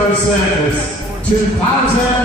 Circus 2017.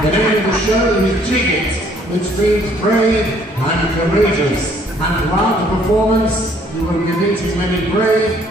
The name of the show is Jigit, which means brave and courageous. And throughout the performance, you will be meeting many brave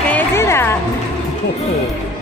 Can you do that?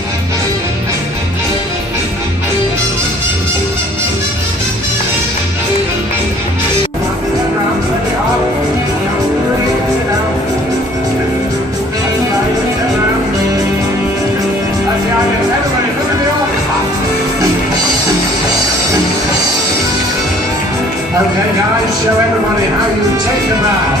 Okay guys, show everybody how you take a bow.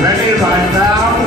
Ready, right now?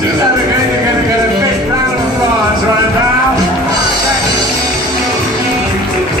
Do that again, you're gonna get a big round of applause right now.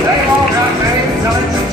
They've all got names, I'll introduce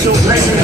speed, placing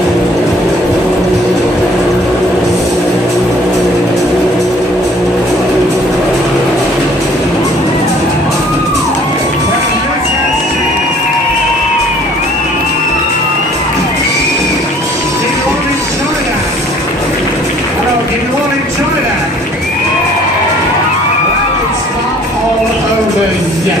yet.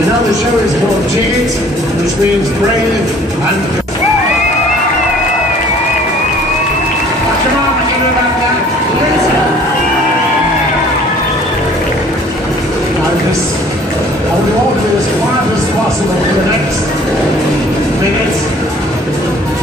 You know the show is called Jigit, which means brave and... Come on, what can you do about that? Listen. I just... I will all be as quiet as possible for the next minute.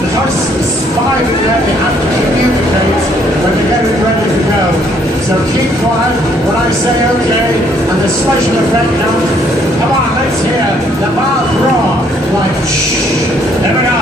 Because spy really have to communicate when they're getting ready to go. So keep quiet when I say okay the slice the now. Come on, let's hear the wild roar. Like, shh. There we go.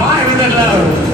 High and low.